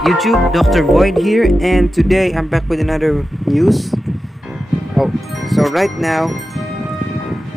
YouTube, Dr. Void here, and today I'm back with another news. Oh, so right now,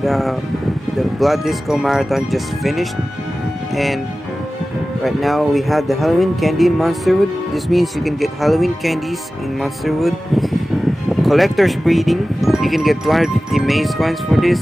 the the Blood Disco Marathon just finished, and right now we have the Halloween candy in Monsterwood. This means you can get Halloween candies in Monsterwood. Collector's breeding, you can get 250 maze coins for this.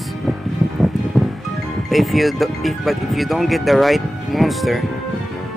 If you do, if but if you don't get the right monster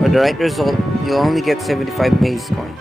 or the right result, you'll only get 75 maze coins.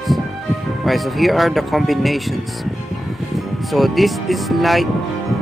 Alright, so here are the combinations. So this is light,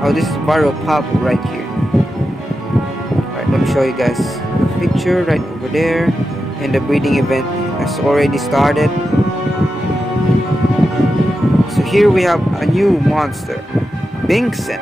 oh this is Barrow Pop right here. Alright, let me show you guys the picture right over there. And the breeding event has already started. So here we have a new monster, Binksen.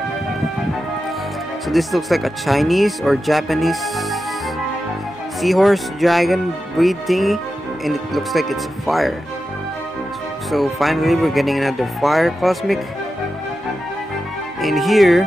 So this looks like a Chinese or Japanese seahorse dragon breed thingy and it looks like it's fire. So finally we're getting another fire cosmic. And here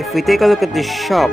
if we take a look at this shop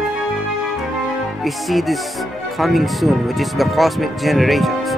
we see this coming soon which is the cosmic generations.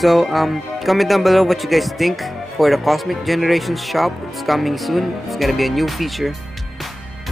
So um comment down below what you guys think for the cosmic generations shop. It's coming soon. It's gonna be a new feature.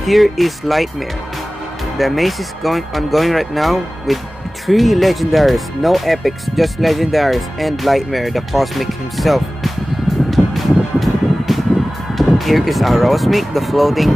Here is Lightmare. The maze is going ongoing right now with three legendaries, no epics, just legendaries and Lightmare, the cosmic himself. Here is Aerosmic, the floating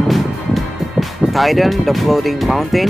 Titan, the floating mountain,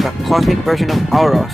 the cosmic version of Auros.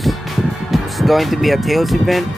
It's going to be a Tails event.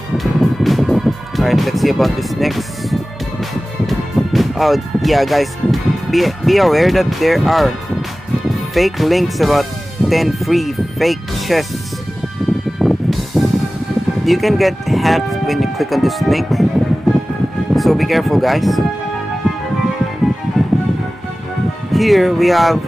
Alright, let's see about this next. Oh yeah guys, be, be aware that there are fake links about 10 free fake chests. You can get hacked when you click on this link. So be careful guys. Here we have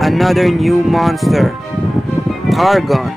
another new monster. Targon.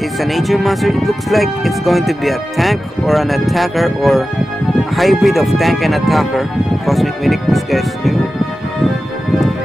It's a nature monster. It looks like it's going to be a tank or an attacker or a hybrid of tank and attacker. Cosmic Mythic, this guy's new.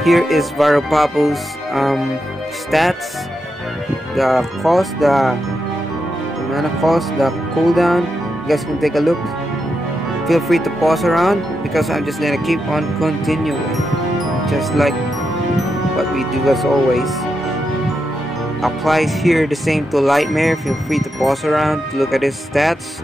Here is Varopapo's um, stats, the cost, the mana cost, the cooldown. You guys can take a look. Feel free to pause around because I'm just gonna keep on continuing. Just like what we do as always. Applies here the same to Lightmare. Feel free to pause around to look at his stats.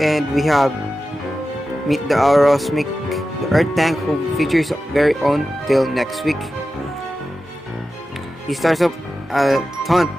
And we have Meet the Aerosmic, the Earth Tank who features very own till next week. He starts up a taunt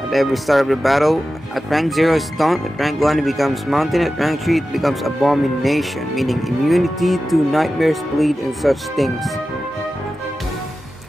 at every start of the battle. At rank 0 is taunt, at rank 1 it becomes mountain, at rank 3 it becomes abomination, meaning immunity to nightmares, bleed, and such things.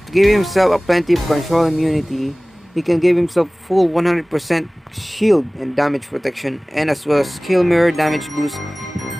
To give himself a plenty of control immunity, he can give himself full 100% shield and damage protection, and as well as skill mirror, damage boost,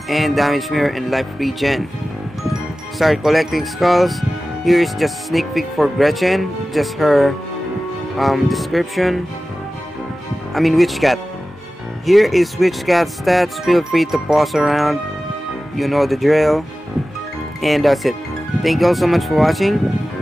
and damage mirror and life regen. Start collecting skulls. Here is just sneak peek for Gretchen, just her um, description. I mean Witch Cat. Here is Witch Cat stats. Feel free to pause around. You know the drill. And that's it. Thank you all so much for watching.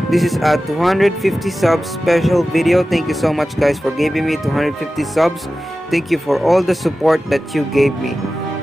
This is a 250 subs special video. Thank you so much guys for giving me 250 subs. Thank you for all the support that you gave me.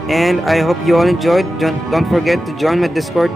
And I hope you all enjoyed. Don't forget to join my Discord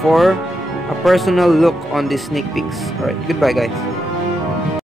for a personal look on these sneak peeks. Alright, goodbye guys.